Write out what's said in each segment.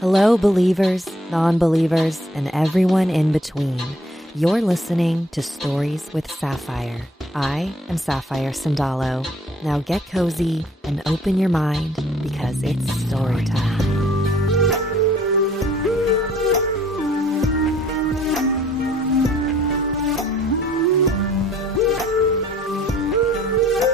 Hello, believers, non believers, and everyone in between. You're listening to Stories with Sapphire. I am Sapphire Sandalo. Now get cozy and open your mind because it's story time.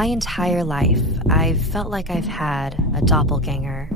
My entire life, I've felt like I've had a doppelganger,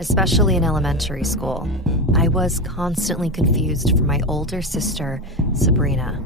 especially in elementary school. I was constantly confused for my older sister, Sabrina.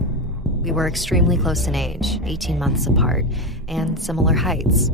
We were extremely close in age, 18 months apart, and similar heights.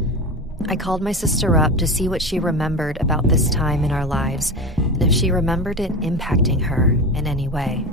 I called my sister up to see what she remembered about this time in our lives and if she remembered it impacting her in any way.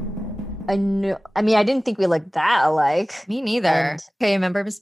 I knew. I mean, I didn't think we looked that alike. Me neither. And- okay, remember Miss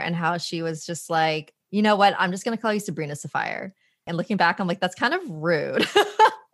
and how she was just like, you know what? I'm just gonna call you Sabrina Sapphire. And looking back, I'm like, that's kind of rude.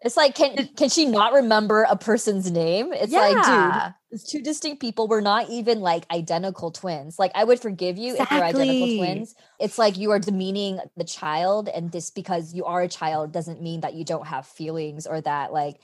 It's like, can can she not remember a person's name? It's like, dude, it's two distinct people. We're not even like identical twins. Like, I would forgive you if you're identical twins. It's like you are demeaning the child, and this because you are a child doesn't mean that you don't have feelings or that like.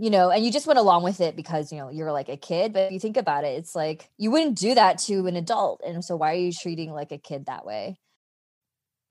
You know, and you just went along with it because you know you're like a kid. But if you think about it, it's like you wouldn't do that to an adult, and so why are you treating like a kid that way?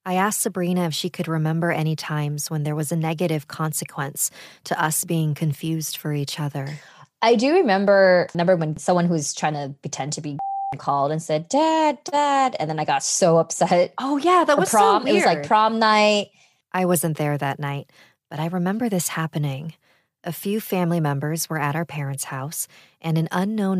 I asked Sabrina if she could remember any times when there was a negative consequence to us being confused for each other. I do remember remember when someone who's trying to pretend to be called and said, Dad, Dad. And then I got so upset. oh yeah, that was prom. so it was like prom night. I wasn't there that night, but I remember this happening. A few family members were at our parents' house, and an unknown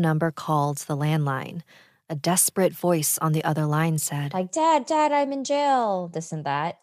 number called the landline. A desperate voice on the other line said, Like, Dad, Dad, I'm in jail. This and that.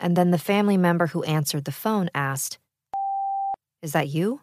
and then the family member who answered the phone asked, Is that you?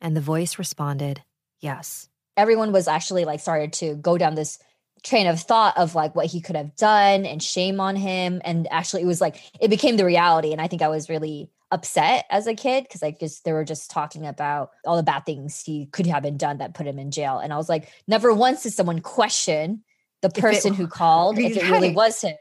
And the voice responded, Yes. Everyone was actually like started to go down this train of thought of like what he could have done and shame on him. And actually it was like it became the reality. And I think I was really upset as a kid because like just they were just talking about all the bad things he could have been done that put him in jail. And I was like, never once did someone question the it person who called if it really Right. was him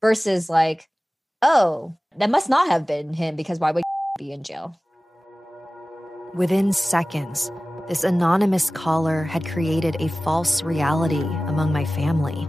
versus like, oh, that must not have been him because why would be in jail? Within seconds, this anonymous caller had created a false reality among my family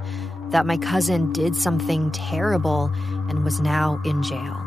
that my cousin did something terrible and was now in jail.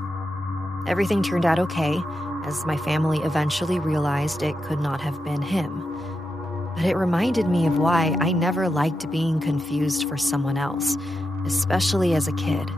Everything turned out okay, as my family eventually realized it could not have been him. But it reminded me of why I never liked being confused for someone else, especially as a kid,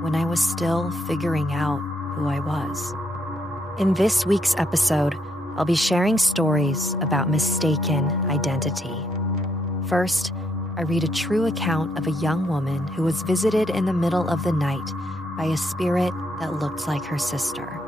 when I was still figuring out who I was. In this week's episode, I'll be sharing stories about mistaken identity. First, I read a true account of a young woman who was visited in the middle of the night by a spirit that looked like her sister.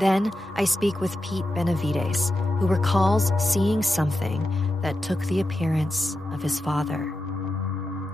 Then, I speak with Pete Benavides, who recalls seeing something that took the appearance of his father.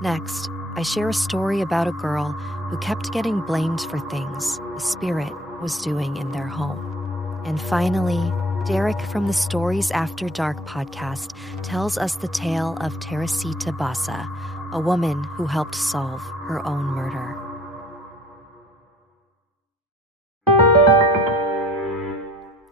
Next, I share a story about a girl who kept getting blamed for things the spirit was doing in their home. And finally, Derek from the Stories After Dark podcast tells us the tale of Teresita Basa, a woman who helped solve her own murder.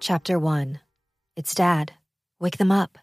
Chapter 1 It's Dad. Wake them up.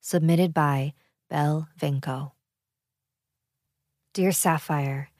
Submitted by Belle Vinco. Dear Sapphire,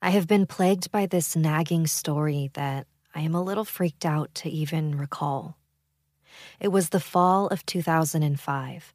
I have been plagued by this nagging story that I am a little freaked out to even recall. It was the fall of 2005.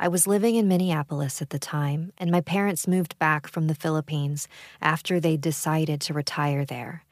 I was living in Minneapolis at the time, and my parents moved back from the Philippines after they decided to retire there.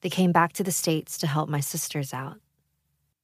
They came back to the States to help my sisters out.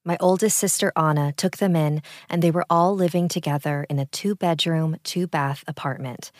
My oldest sister Anna took them in, and they were all living together in a two bedroom, two bath apartment.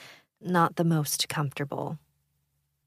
Not the most comfortable.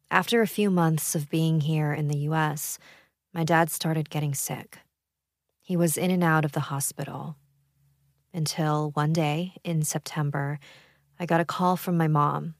After a few months of being here in the US, my dad started getting sick. He was in and out of the hospital. Until one day in September, I got a call from my mom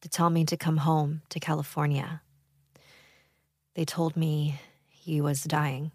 to tell me to come home to California. They told me he was dying.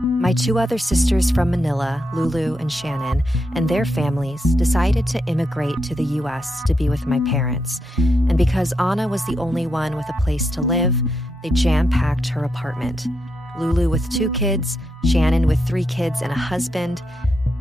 My two other sisters from Manila, Lulu and Shannon, and their families decided to immigrate to the US to be with my parents. And because Anna was the only one with a place to live, they jam packed her apartment. Lulu with two kids, Shannon with three kids and a husband.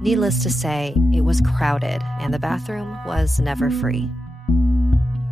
Needless to say, it was crowded and the bathroom was never free.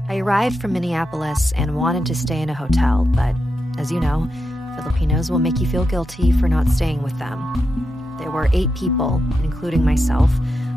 I arrived from Minneapolis and wanted to stay in a hotel, but as you know, Filipinos will make you feel guilty for not staying with them. There were eight people, including myself,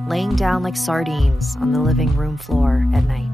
laying down like sardines on the living room floor at night.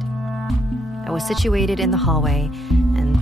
I was situated in the hallway,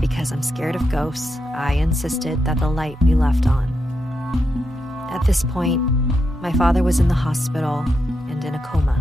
because I'm scared of ghosts, I insisted that the light be left on. At this point, my father was in the hospital and in a coma.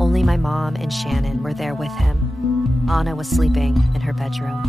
Only my mom and Shannon were there with him. Anna was sleeping in her bedroom.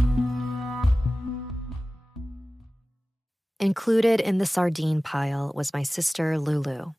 Included in the sardine pile was my sister Lulu.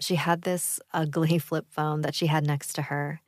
She had this ugly flip phone that she had next to her.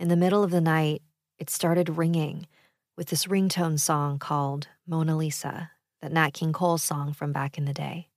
In the middle of the night, it started ringing with this ringtone song called Mona Lisa, that Nat King Cole song from back in the day.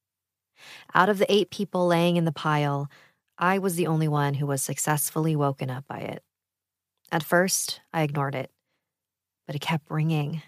Out of the eight people laying in the pile, I was the only one who was successfully woken up by it. At first, I ignored it, but it kept ringing.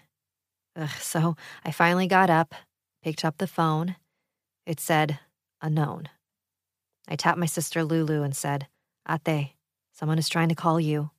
Ugh, so I finally got up picked up the phone. It said, unknown. I tapped my sister Lulu and said, Ate, someone is trying to call you.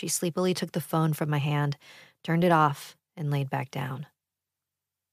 She sleepily took the phone from my hand, turned it off, and laid back down.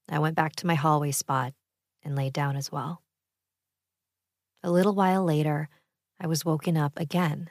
I went back to my hallway spot and laid down as well. A little while later, I was woken up again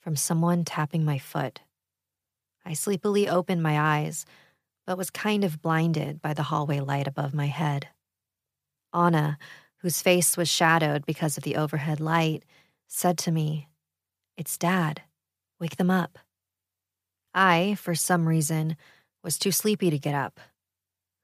from someone tapping my foot. I sleepily opened my eyes but was kind of blinded by the hallway light above my head. Anna, whose face was shadowed because of the overhead light, said to me, It's Dad. Wake them up. I, for some reason, was too sleepy to get up.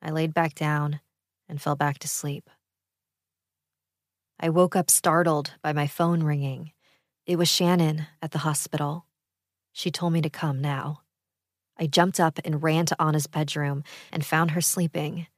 I laid back down and fell back to sleep. I woke up startled by my phone ringing. It was Shannon at the hospital. She told me to come now. I jumped up and ran to Anna's bedroom and found her sleeping.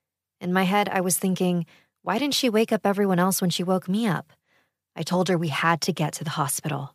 In my head, I was thinking, why didn't she wake up everyone else when she woke me up? I told her we had to get to the hospital.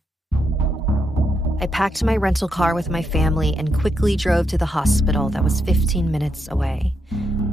I packed my rental car with my family and quickly drove to the hospital that was 15 minutes away.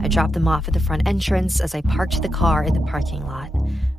I dropped them off at the front entrance as I parked the car in the parking lot.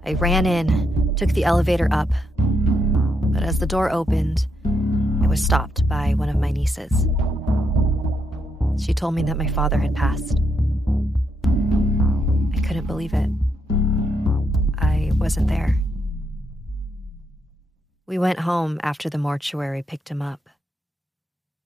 I ran in, took the elevator up, but as the door opened, I was stopped by one of my nieces. She told me that my father had passed. I couldn't believe it. I wasn't there. We went home after the mortuary picked him up.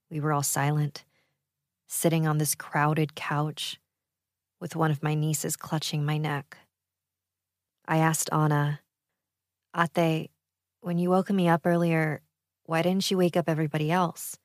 We were all silent, sitting on this crowded couch with one of my nieces clutching my neck. I asked Anna, Ate, when you woke me up earlier, why didn't you wake up everybody else?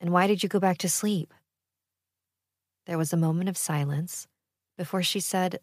And why did you go back to sleep? There was a moment of silence before she said,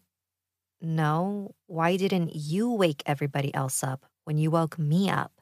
No, why didn't you wake everybody else up when you woke me up?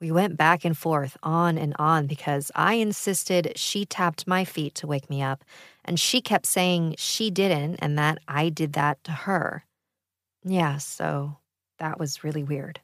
We went back and forth, on and on, because I insisted she tapped my feet to wake me up, and she kept saying she didn't and that I did that to her. Yeah, so that was really weird.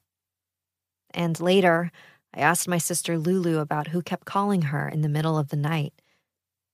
And later, I asked my sister Lulu about who kept calling her in the middle of the night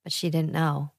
but she didn't know.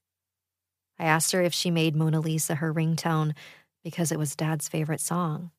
I asked her if she made Mona Lisa her ringtone because it was Dad's favorite song.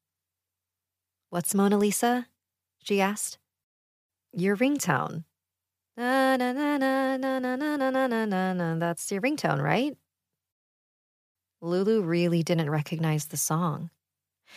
What's Mona Lisa? she asked. Your ringtone. Na na na na na na na na na na na. That's your ringtone, right? Lulu really didn't recognize the song.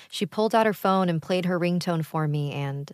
She pulled out her phone and played her ringtone for me, and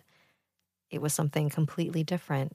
it was something completely different.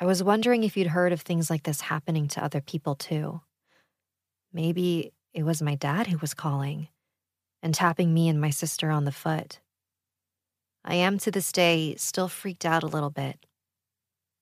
I was wondering if you'd heard of things like this happening to other people too. Maybe it was my dad who was calling and tapping me and my sister on the foot. I am to this day still freaked out a little bit,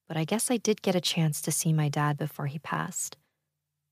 but I guess I did get a chance to see my dad before he passed,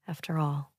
after all.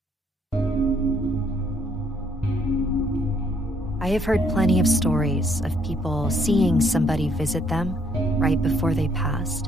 I have heard plenty of stories of people seeing somebody visit them right before they passed.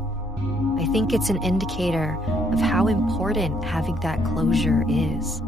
I think it's an indicator of how important having that closure is.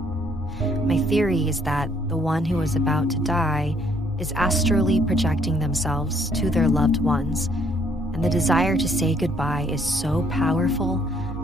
My theory is that the one who is about to die is astrally projecting themselves to their loved ones, and the desire to say goodbye is so powerful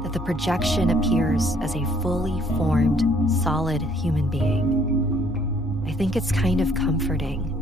that the projection appears as a fully formed, solid human being. I think it's kind of comforting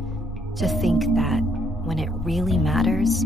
to think that when it really matters,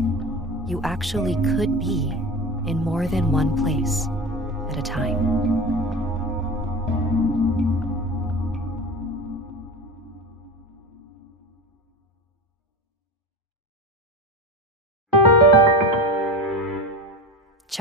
you actually could be in more than one place at a time.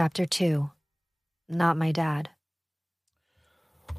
Chapter 2 Not My Dad.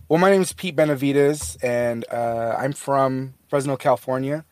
Well, my name is Pete Benavides, and uh, I'm from Fresno, California.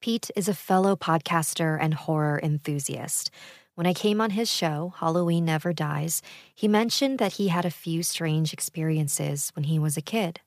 Pete is a fellow podcaster and horror enthusiast. When I came on his show, Halloween Never Dies, he mentioned that he had a few strange experiences when he was a kid.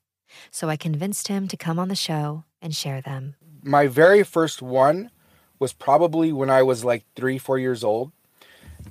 So I convinced him to come on the show and share them. My very first one was probably when I was like three, four years old.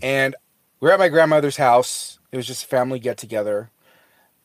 And we were at my grandmother's house. It was just a family get together.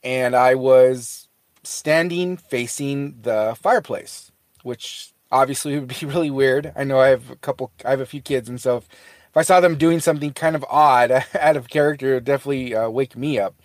And I was standing facing the fireplace, which obviously would be really weird. I know I have a couple, I have a few kids, and so if, if I saw them doing something kind of odd, out of character, it would definitely uh, wake me up.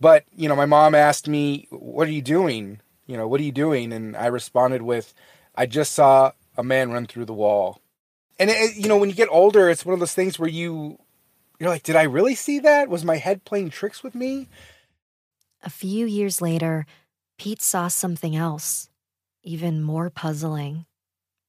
But you know, my mom asked me, "What are you doing? You know, what are you doing?" And I responded with, "I just saw a man run through the wall." And it, you know, when you get older, it's one of those things where you you're like, "Did I really see that? Was my head playing tricks with me?" A few years later, Pete saw something else, even more puzzling.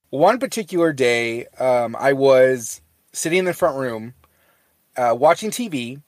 One particular day, um, I was sitting in the front room uh, watching TV,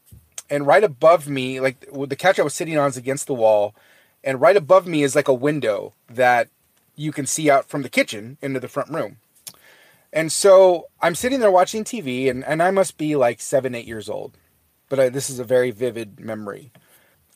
and right above me, like the couch I was sitting on is against the wall, and right above me is like a window that you can see out from the kitchen into the front room. And so I'm sitting there watching TV, and, and I must be like seven, eight years old. But I, this is a very vivid memory.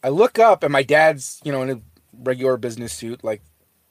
I look up, and my dad's, you know, in a regular business suit, like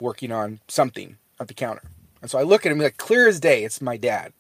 working on something at the counter. And so I look at him, like clear as day, it's my dad.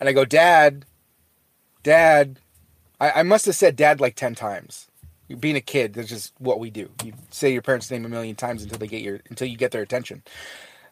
And I go, Dad, Dad. I, I must have said dad like 10 times. Being a kid, that's just what we do. You say your parents' name a million times until they get your until you get their attention.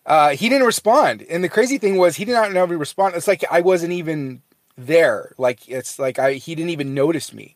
Uh, he didn't respond, and the crazy thing was he did not know respond. It's like I wasn't even there. Like it's like I he didn't even notice me.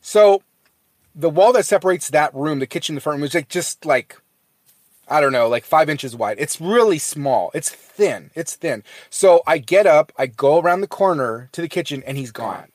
So the wall that separates that room, the kitchen, the front room, was like just like I don't know, like five inches wide. It's really small. It's thin. It's thin. So I get up, I go around the corner to the kitchen, and he's gone.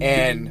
And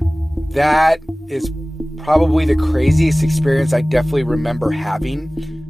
that is probably the craziest experience I definitely remember having.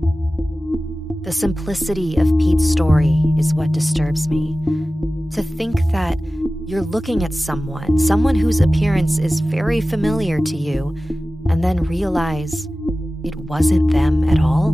The simplicity of Pete's story is what disturbs me. To think that you're looking at someone, someone whose appearance is very familiar to you, and then realize it wasn't them at all?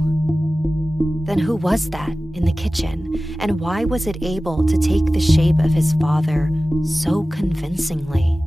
Then who was that in the kitchen, and why was it able to take the shape of his father so convincingly?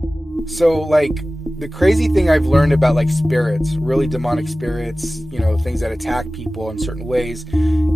So, like, the crazy thing I've learned about like spirits, really demonic spirits, you know, things that attack people in certain ways,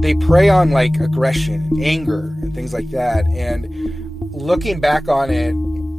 they prey on like aggression and anger and things like that. And looking back on it,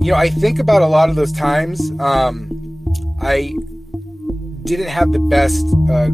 you know, I think about a lot of those times. Um, I didn't have the best uh,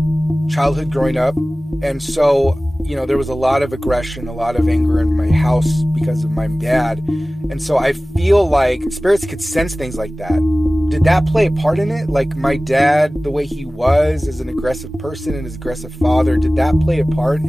childhood growing up, and so you know there was a lot of aggression, a lot of anger in my house because of my dad, and so I feel like spirits could sense things like that. Did that play a part in it? Like my dad, the way he was as an aggressive person and his aggressive father, did that play a part?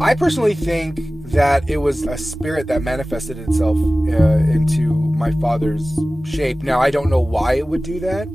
I personally think that it was a spirit that manifested itself uh, into my father's shape. Now, I don't know why it would do that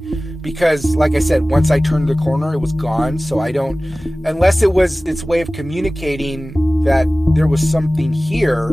because, like I said, once I turned the corner, it was gone. So I don't, unless it was its way of communicating that there was something here,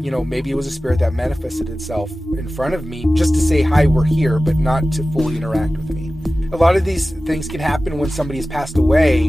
you know, maybe it was a spirit that manifested itself in front of me just to say, hi, we're here, but not to fully interact with me. a lot of these things can happen when somebody's passed away,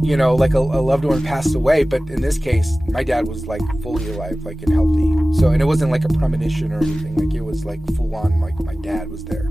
you know, like a, a, loved one passed away. But in this case, my dad was like fully alive, like and healthy. So, and it wasn't like a premonition or anything. Like it was like full on, like my dad was there.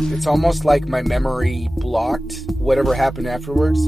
It's almost like my memory blocked whatever happened afterwards.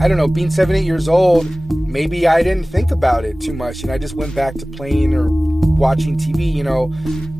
I don't know, being seven, eight years old, maybe I didn't think about it too much and I just went back to playing or watching TV. You know,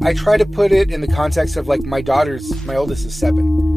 I try to put it in the context of like my daughter's, my oldest is seven.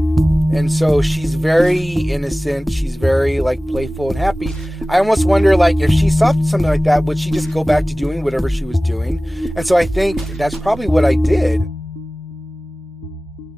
And so she's very innocent. She's very like playful and happy. I almost wonder like if she saw something like that, would she just go back to doing whatever she was doing? And so I think that's probably what I did.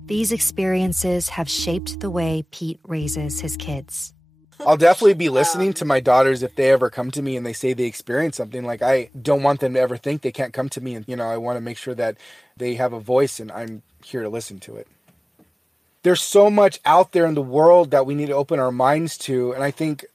These experiences have shaped the way Pete raises his kids. I'll definitely be listening to my daughters if they ever come to me and they say they experience something. Like I don't want them to ever think they can't come to me, and you know I want to make sure that they have a voice, and I'm here to listen to it. There's so much out there in the world that we need to open our minds to, and I think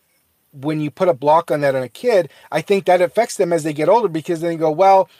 when you put a block on that on a kid, I think that affects them as they get older because then they go, well,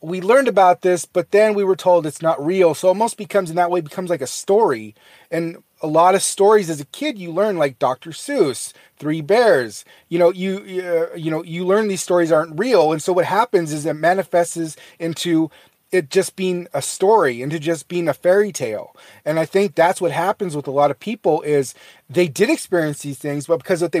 we learned about this, but then we were told it's not real. So it almost becomes in that way becomes like a story. And a lot of stories as a kid you learn like Dr. Seuss, Three Bears. You know, you uh, you know, you learn these stories aren't real. And so what happens is it manifests into it just being a story into just being a fairy tale. And I think that's what happens with a lot of people is they did experience these things, but because what they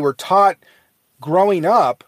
were taught growing up,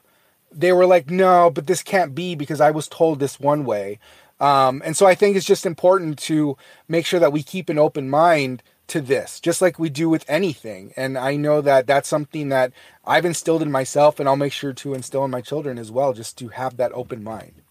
they were like, no, but this can't be because I was told this one way. Um, and so I think it's just important to make sure that we keep an open mind to this, just like we do with anything. And I know that that's something that I've instilled in myself, and I'll make sure to instill in my children as well, just to have that open mind.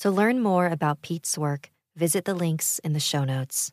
To learn more about Pete's work, visit the links in the show notes.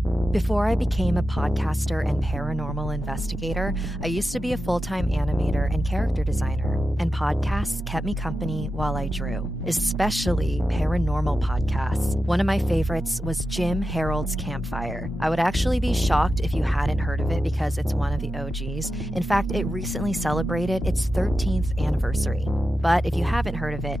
Before I became a podcaster and paranormal investigator, I used to be a full time animator and character designer, and podcasts kept me company while I drew, especially paranormal podcasts. One of my favorites was Jim Harold's Campfire. I would actually be shocked if you hadn't heard of it because it's one of the OGs. In fact, it recently celebrated its 13th anniversary. But if you haven't heard of it,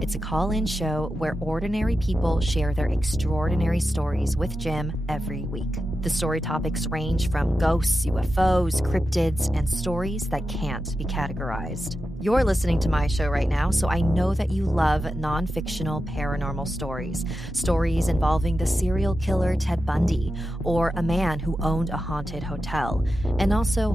it's a call in show where ordinary people share their extraordinary stories with Jim every week. The story topics range from ghosts, UFOs, cryptids, and stories that can't be categorized. You're listening to my show right now, so I know that you love non fictional paranormal stories. Stories involving the serial killer Ted Bundy, or a man who owned a haunted hotel, and also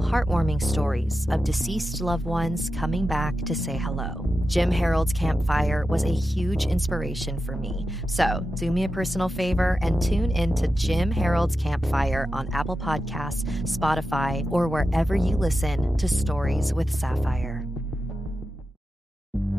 heartwarming stories of deceased loved ones coming back to say hello. Jim Harold's Campfire was a huge inspiration for me. So, do me a personal favor and tune in to Jim Harold's Campfire on Apple Podcasts, Spotify, or wherever you listen to Stories with Sapphire.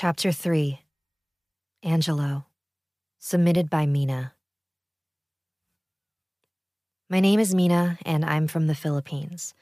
Chapter 3 Angelo. Submitted by Mina. My name is Mina, and I'm from the Philippines.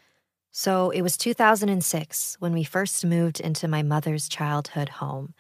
So it was 2006 when we first moved into my mother's childhood home.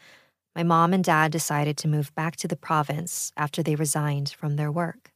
My mom and dad decided to move back to the province after they resigned from their work.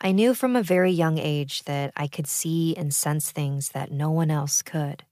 I knew from a very young age that I could see and sense things that no one else could.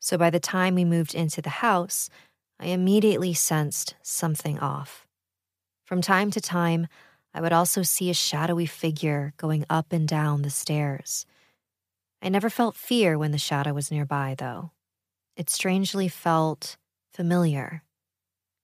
So by the time we moved into the house, I immediately sensed something off. From time to time, I would also see a shadowy figure going up and down the stairs. I never felt fear when the shadow was nearby, though. It strangely felt familiar,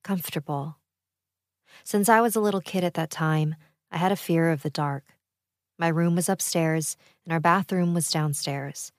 comfortable. Since I was a little kid at that time, I had a fear of the dark. My room was upstairs, and our bathroom was downstairs.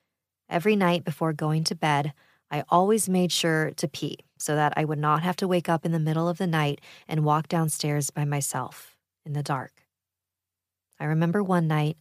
Every night before going to bed, I always made sure to pee so that I would not have to wake up in the middle of the night and walk downstairs by myself in the dark. I remember one night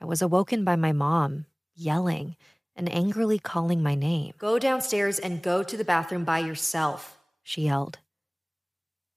I was awoken by my mom yelling and angrily calling my name. Go downstairs and go to the bathroom by yourself, she yelled.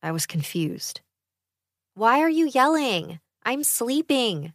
I was confused. Why are you yelling? I'm sleeping.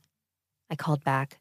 I called back.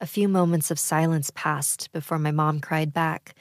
A few moments of silence passed before my mom cried back,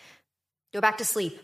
Go back to sleep.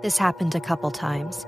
This happened a couple times.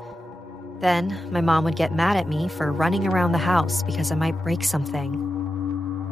Then my mom would get mad at me for running around the house because I might break something.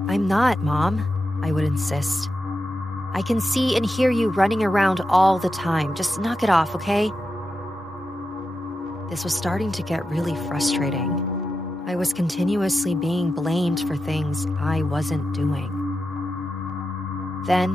I'm not, Mom, I would insist. I can see and hear you running around all the time. Just knock it off, okay? This was starting to get really frustrating. I was continuously being blamed for things I wasn't doing. Then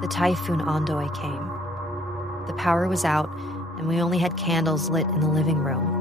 the typhoon Ondoy came. The power was out, and we only had candles lit in the living room.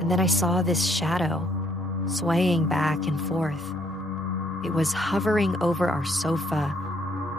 And then I saw this shadow swaying back and forth. It was hovering over our sofa,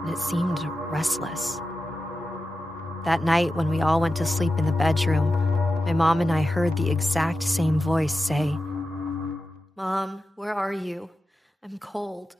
and it seemed restless. That night, when we all went to sleep in the bedroom, my mom and I heard the exact same voice say, Mom, where are you? I'm cold.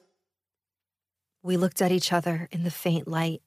We looked at each other in the faint light.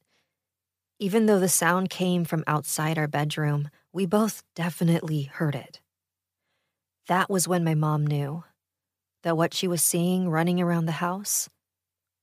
Even though the sound came from outside our bedroom, we both definitely heard it. That was when my mom knew that what she was seeing running around the house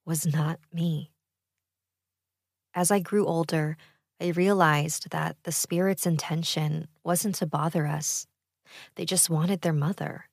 was not me. As I grew older, I realized that the spirit's intention wasn't to bother us. They just wanted their mother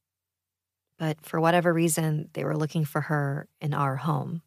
but for whatever reason, they were looking for her in our home.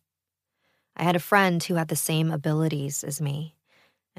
I had a friend who had the same abilities as me,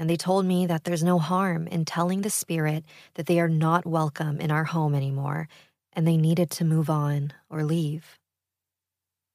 and they told me that there's no harm in telling the spirit that they are not welcome in our home anymore and they needed to move on or leave.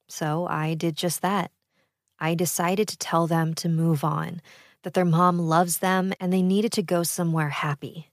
So I did just that. I decided to tell them to move on, that their mom loves them and they needed to go somewhere happy.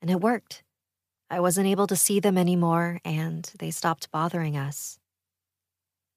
And it worked. I wasn't able to see them anymore, and they stopped bothering us.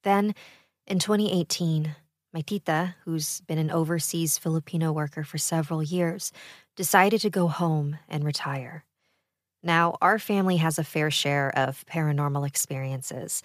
Then, in 2018, my tita, who's been an overseas Filipino worker for several years, decided to go home and retire. Now, our family has a fair share of paranormal experiences,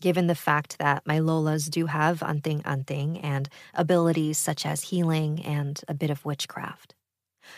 given the fact that my lolas do have anting anting and abilities such as healing and a bit of witchcraft.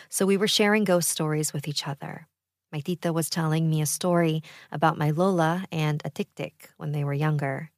So we were sharing ghost stories with each other. My tita was telling me a story about my Lola and a tik when they were younger.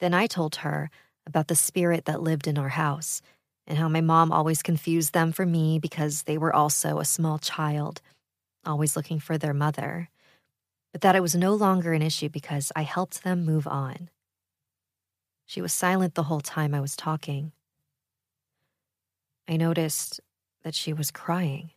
Then I told her about the spirit that lived in our house and how my mom always confused them for me because they were also a small child, always looking for their mother, but that it was no longer an issue because I helped them move on. She was silent the whole time I was talking. I noticed that she was crying.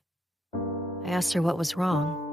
I asked her what was wrong.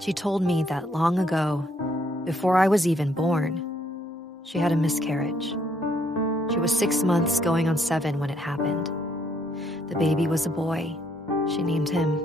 She told me that long ago, before I was even born, she had a miscarriage. She was six months going on seven when it happened. The baby was a boy. She named him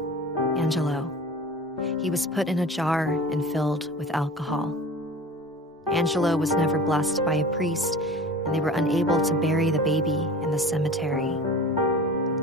Angelo. He was put in a jar and filled with alcohol. Angelo was never blessed by a priest, and they were unable to bury the baby in the cemetery.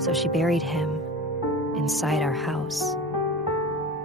So she buried him inside our house,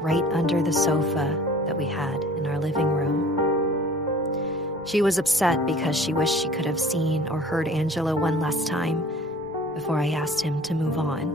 right under the sofa that we had in our living room. She was upset because she wished she could have seen or heard Angelo one last time before I asked him to move on.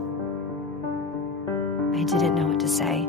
I didn't know what to say.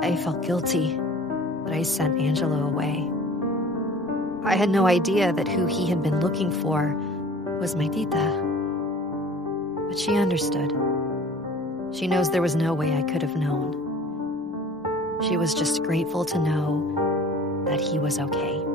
I felt guilty, but I sent Angelo away. I had no idea that who he had been looking for was my tita. But she understood. She knows there was no way I could have known. She was just grateful to know that he was okay.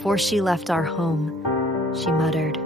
Before she left our home, she muttered,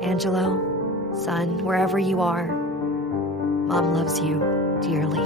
Angelo, son, wherever you are, Mom loves you dearly.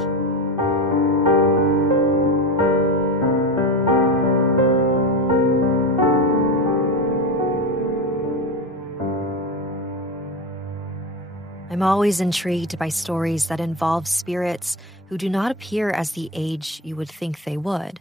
I'm always intrigued by stories that involve spirits who do not appear as the age you would think they would,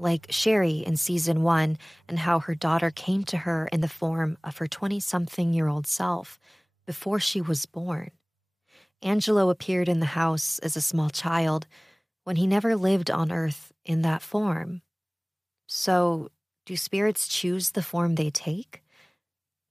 like Sherry in season one, and how her daughter came to her in the form of her 20 something year old self before she was born. Angelo appeared in the house as a small child when he never lived on Earth in that form. So, do spirits choose the form they take?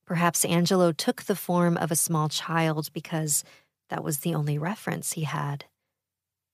Perhaps Angelo took the form of a small child because that was the only reference he had.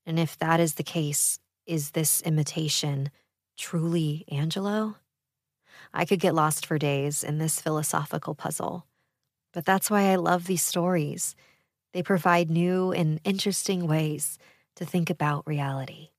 And if that is the case, is this imitation truly Angelo? I could get lost for days in this philosophical puzzle. But that's why I love these stories. They provide new and interesting ways to think about reality.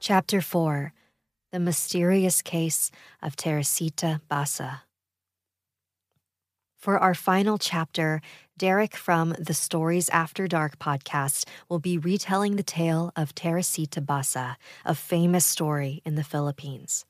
Chapter 4 The Mysterious Case of Teresita Basa. For our final chapter, Derek from the Stories After Dark podcast will be retelling the tale of Teresita Basa, a famous story in the Philippines.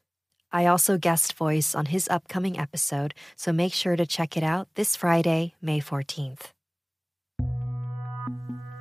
I also guest voice on his upcoming episode, so make sure to check it out this Friday, May 14th.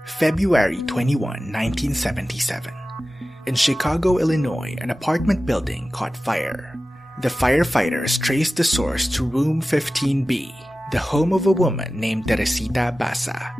February 21, 1977. In Chicago, Illinois, an apartment building caught fire. The firefighters traced the source to room 15B, the home of a woman named Teresita Basa.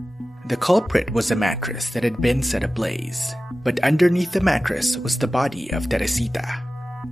The culprit was a mattress that had been set ablaze, but underneath the mattress was the body of Teresita.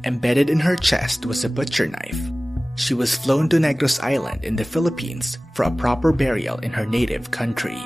Embedded in her chest was a butcher knife. She was flown to Negros Island in the Philippines for a proper burial in her native country.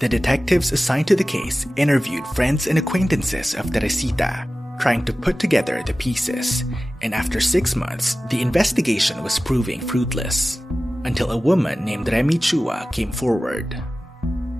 The detectives assigned to the case interviewed friends and acquaintances of Teresita, trying to put together the pieces, and after six months, the investigation was proving fruitless. Until a woman named Remy Chua came forward.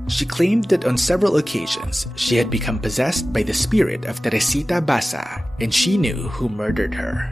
She claimed that on several occasions she had become possessed by the spirit of Teresita Basa and she knew who murdered her.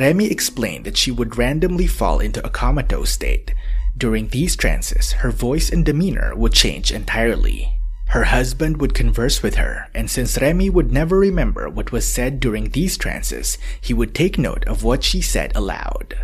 Remy explained that she would randomly fall into a comatose state during these trances, her voice and demeanor would change entirely. Her husband would converse with her, and since Remy would never remember what was said during these trances, he would take note of what she said aloud.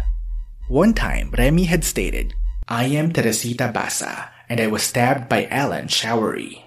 One time, Remy had stated, I am Teresita Basa, and I was stabbed by Alan Showery.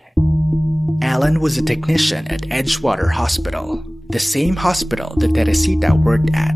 Alan was a technician at Edgewater Hospital, the same hospital that Teresita worked at.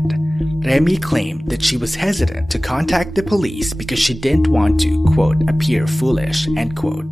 Remy claimed that she was hesitant to contact the police because she didn't want to, quote, appear foolish, end quote.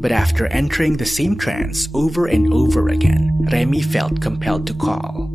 But after entering the same trance over and over again, Remy felt compelled to call.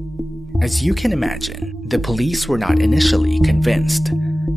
As you can imagine, the police were not initially convinced.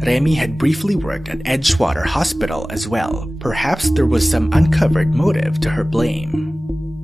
Remy had briefly worked at Edgewater Hospital as well. Perhaps there was some uncovered motive to her blame.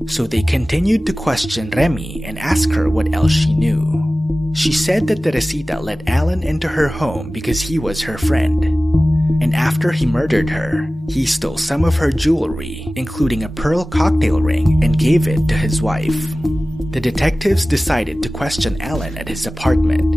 So they continued to question Remy and ask her what else she knew. She said that Teresita let Alan into her home because he was her friend. And after he murdered her, he stole some of her jewelry, including a pearl cocktail ring, and gave it to his wife. The detectives decided to question Alan at his apartment.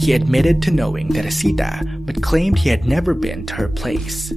He admitted to knowing Teresita, but claimed he had never been to her place.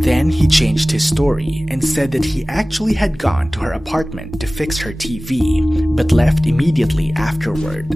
Then he changed his story and said that he actually had gone to her apartment to fix her TV, but left immediately afterward.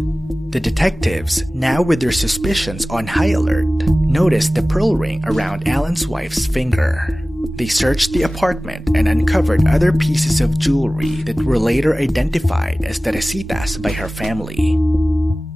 The detectives, now with their suspicions on high alert, noticed the pearl ring around Alan's wife's finger. They searched the apartment and uncovered other pieces of jewelry that were later identified as Teresita's by her family.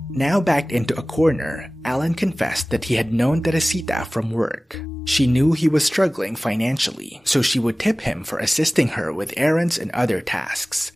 Now backed into a corner, Alan confessed that he had known Teresita from work. She knew he was struggling financially, so she would tip him for assisting her with errands and other tasks.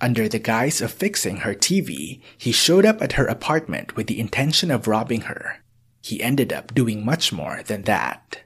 Under the guise of fixing her TV, he showed up at her apartment with the intention of robbing her. He ended up doing much more than that.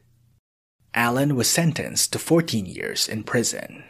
Alan was sentenced to 14 years in prison.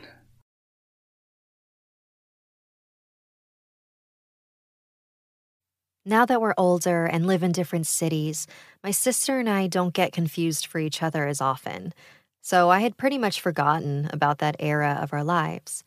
Now that we're older and live in different cities, my sister and I don't get confused for each other as often. So I had pretty much forgotten about that era of our lives.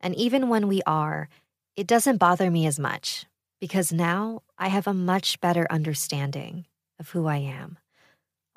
And even when we are, it doesn't bother me as much because now I have a much better understanding of who I am.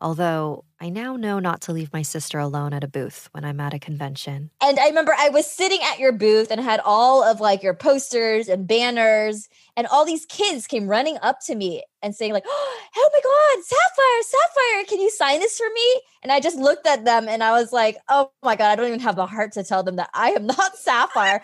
Although I now know not to leave my sister alone at a booth when I'm at a convention. And I remember I was sitting at your booth and had all of like your posters and banners, and all these kids came running up to me and saying, like, oh my God, Sapphire, Sapphire, can you sign this for me? And I just looked at them and I was like, oh my God, I don't even have the heart to tell them that I am not Sapphire.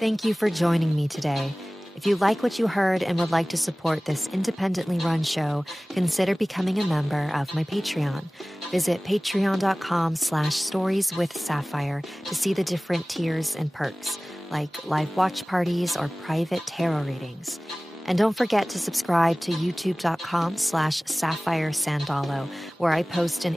Thank you for joining me today. If you like what you heard and would like to support this independently run show, consider becoming a member of my Patreon. Visit patreon.com slash stories with sapphire to see the different tiers and perks, like live watch parties or private tarot readings. And don't forget to subscribe to youtube.com slash sapphire sandalo, where I post an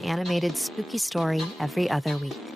animated spooky story every other week.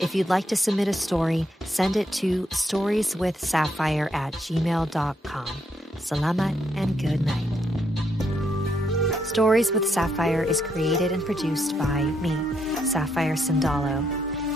If you'd like to submit a story, send it to storieswithsapphire at gmail.com. Salamat and good night. Stories with Sapphire is created and produced by me, Sapphire Sandalo.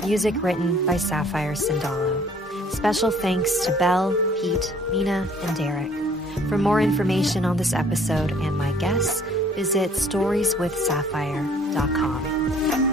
Music written by Sapphire Sandalo. Special thanks to Belle, Pete, Mina, and Derek. For more information on this episode and my guests, visit storieswithsapphire.com.